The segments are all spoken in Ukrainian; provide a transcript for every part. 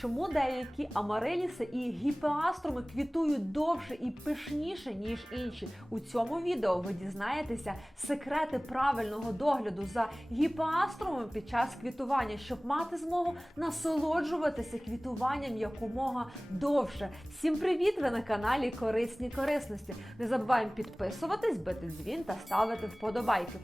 Чому деякі амареліси і гіпеаструми квітують довше і пишніше, ніж інші? У цьому відео ви дізнаєтеся секрети правильного догляду за гіпеаструмами під час квітування, щоб мати змогу насолоджуватися квітуванням якомога довше. Всім привіт! Ви на каналі Корисні корисності. Не забуваємо підписуватись, бити дзвін та ставити вподобайки.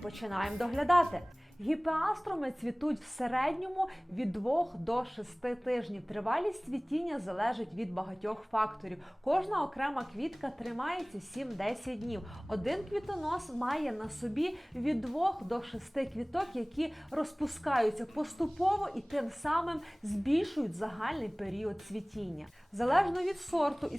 Починаємо доглядати. Гіпеаструми цвітуть в середньому від 2 до 6 тижнів. Тривалість цвітіння залежить від багатьох факторів. Кожна окрема квітка тримається 7-10 днів. Один квітонос має на собі від 2 до 6 квіток, які розпускаються поступово і тим самим збільшують загальний період цвітіння. Залежно від сорту і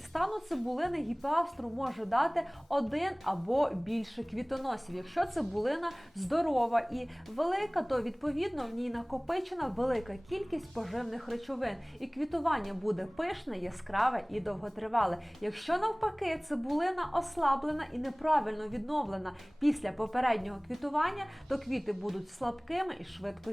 стану цибулини, гіпеастру може дати один або більше квітоносів. Якщо цибулина здорова і велика, то відповідно в ній накопичена велика кількість поживних речовин, і квітування буде пишне, яскраве і довготривале. Якщо навпаки цибулина ослаблена і неправильно відновлена після попереднього квітування, то квіти будуть слабкими і швидко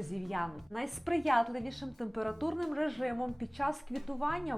зів'януть. Найсприятливішим температурним режимом під час квітування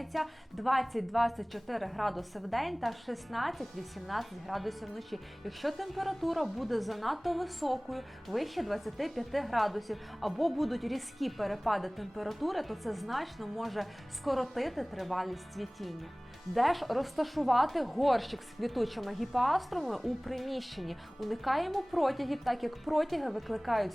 вважається 20-24 градуси в день та 16-18 градусів вночі. Якщо температура буде занадто високою, вище 25 градусів, або будуть різкі перепади температури, то це значно може скоротити тривалість цвітіння. Де ж розташувати горщик з квітучими гіпоаструмами у приміщенні? Уникаємо протягів, так як протяги викликають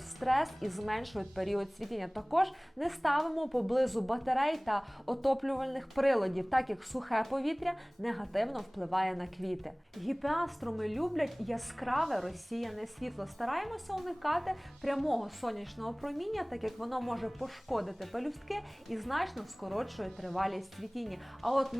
стрес і зменшують період цвітіння. Також не ставимо поблизу батарей та отоплювальних приладів, так як сухе повітря негативно впливає на квіти. Гіпеаструми люблять яскраве розсіяне світло. Стараємося уникати прямого сонячного проміння, так як воно може пошкодити пелюстки і значно скорочує тривалість цвітіння. А от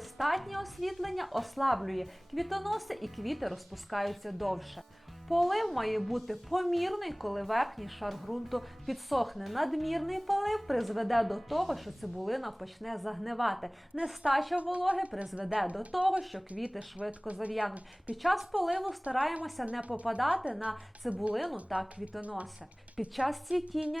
недостатнє освітлення ослаблює квітоноси і квіти розпускаються довше. Полив має бути помірний, коли верхній шар ґрунту підсохне. Надмірний полив призведе до того, що цибулина почне загнивати. Нестача вологи призведе до того, що квіти швидко зав'януть. Під час поливу стараємося не попадати на цибулину та квітоноси. Під час цвітіння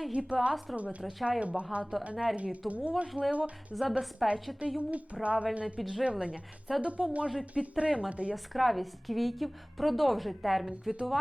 гіпеастру витрачає багато енергії, тому важливо забезпечити йому правильне підживлення. Це допоможе підтримати яскравість квітів, продовжить термін квітування,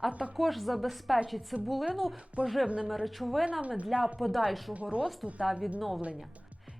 а також забезпечить цибулину поживними речовинами для подальшого росту та відновлення.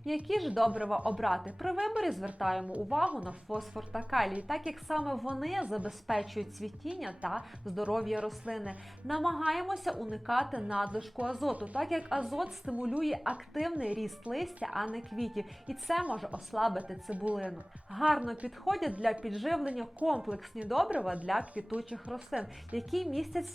Які ж добрива обрати? При виборі звертаємо увагу на фосфор та калій, так як саме вони забезпечують цвітіння та здоров'я рослини. Намагаємося уникати надлишку азоту, так як азот стимулює активний ріст листя, а не квітів, і це може ослабити цибулину. Гарно підходять для підживлення комплексні добрива для квітучих рослин, які містять в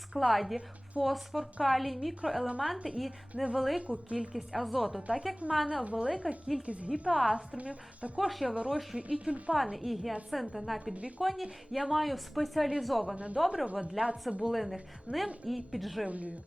складі фосфор, калій, мікроелементи і невелику кількість азоту. Так як в мене велика кількість гіпеаструмів, також я вирощую і тюльпани, і гіацинти на підвіконні. Я маю спеціалізоване добриво для цибулиних. Ним і підживлюю.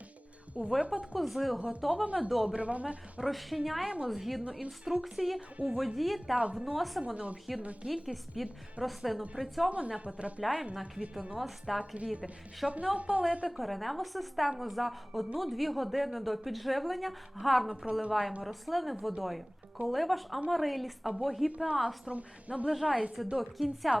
У випадку з готовими добривами розчиняємо згідно інструкції у воді та вносимо необхідну кількість під рослину. При цьому не потрапляємо на квітонос та квіти. Щоб не опалити кореневу систему за 1-2 години до підживлення, гарно проливаємо рослини водою. Коли ваш амариліс або гіпеаструм наближається до кінця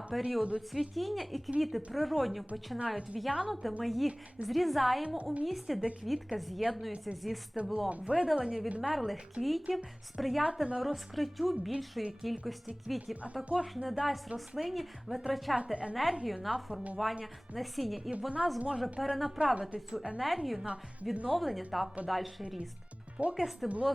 періоду цвітіння і квіти природньо починають в'янути, ми їх зрізаємо у місці, де квітка з'єднується зі стеблом. Видалення відмерлих квітів сприятиме розкриттю більшої кількості квітів, а також не дасть рослині витрачати енергію на формування насіння, і вона зможе перенаправити цю енергію на відновлення та подальший ріст. Поки стебло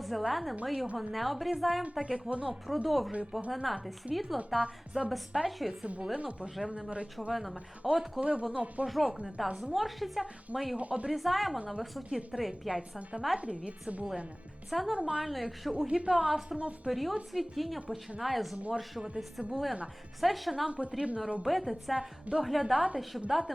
зелене, ми його не обрізаємо, так як воно продовжує поглинати світло та забезпечує цибулину поживними речовинами. А от коли воно пожовкне та зморщиться, ми його обрізаємо на висоті 3-5 см від цибулини. Це нормально, якщо у гіпеаструму в період цвітіння починає зморщуватись цибулина. Все, що нам потрібно робити, це доглядати, щоб дати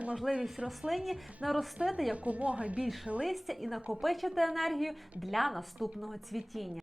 можливість рослині наростити якомога більше листя і накопичити енергію для наступного цвітіння.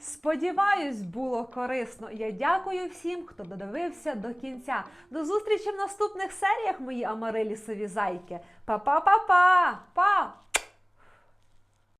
Сподіваюсь, було корисно. Я дякую всім, хто додивився до кінця. До зустрічі в наступних серіях, мої амарилісові зайки. Па-па-па-па! Па!